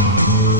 Mm-hmm.